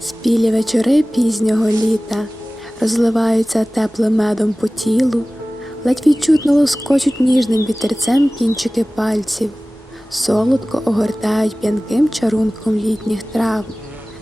Спілі вечори пізнього літа. Розливаються теплим медом по тілу, ледь відчутно лоскочуть ніжним вітерцем кінчики пальців, солодко огортають п'янким чарунком літніх трав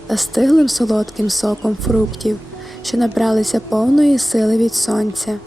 та стиглим солодким соком фруктів, що набралися повної сили від сонця,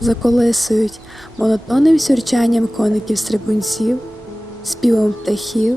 заколисують монотонним сюрчанням коників стрибунців, співом птахів,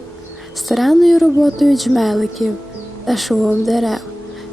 старанною роботою джмеликів та шумом дерев,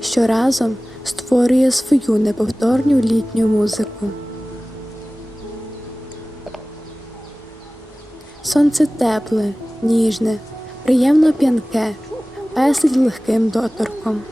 що разом створює свою неповторню літню музику. Сонце тепле, ніжне, приємно п'янке, песить легким доторком.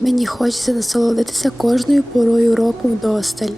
Мені хочеться насолодитися кожною порою року вдосталь,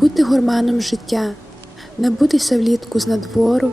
бути гурманом життя, набутися влітку з надвору,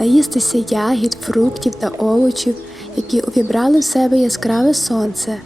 наїстися ягід, фруктів та овочів, які увібрали в себе яскраве сонце,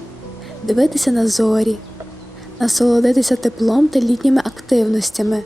дивитися на зорі, насолодитися теплом та літніми активностями,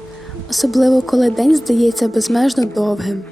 особливо коли день здається безмежно довгим.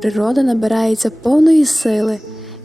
Природа набирається повної сили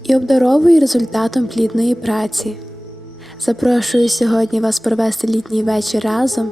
і обдаровує результатом плідної праці. Запрошую сьогодні вас провести літній вечір разом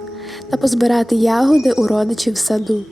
та позбирати ягоди у родичів в саду,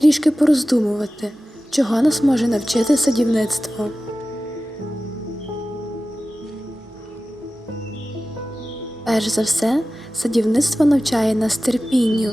трішки пороздумувати, чого нас може навчити садівництво. Перш за все, садівництво навчає нас терпінню.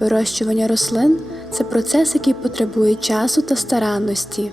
Вирощування рослин це процес, який потребує часу та старанності.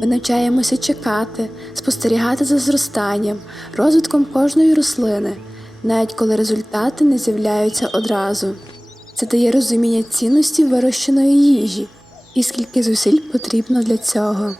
Ми навчаємося чекати, спостерігати за зростанням, розвитком кожної рослини, навіть коли результати не з'являються одразу. Це дає розуміння цінності вирощеної їжі і скільки зусиль потрібно для цього.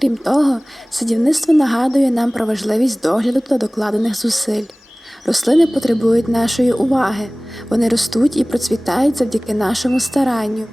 Крім того, садівництво нагадує нам про важливість догляду та докладених зусиль. Рослини потребують нашої уваги, вони ростуть і процвітають завдяки нашому старанню.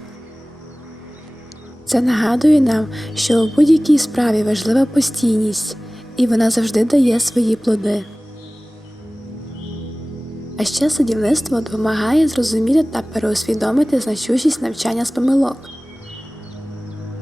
Це нагадує нам, що у будь-якій справі важлива постійність, і вона завжди дає свої плоди. А ще садівництво допомагає зрозуміти та переосвідомити значущість навчання з помилок.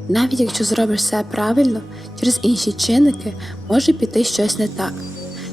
Навіть якщо зробиш все правильно, через інші чинники може піти щось не так.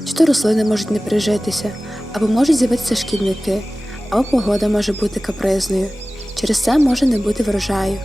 Чи то рослини можуть не прижитися, або можуть з'явитися шкідники, або погода може бути капризною. Через це може не бути врожаю,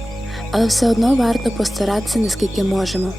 але все одно варто постаратися наскільки можемо.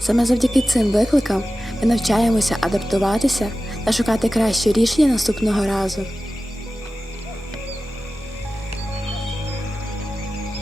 Саме завдяки цим викликам ми навчаємося адаптуватися та шукати кращі рішення наступного разу.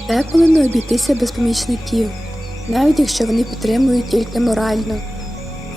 Деколи не обійтися без помічників, навіть якщо вони підтримують тільки морально.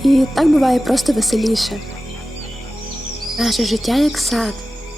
І так буває просто веселіше. Наше життя як сад,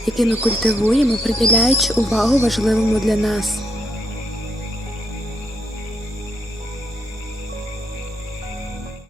який ми культивуємо, приділяючи увагу важливому для нас.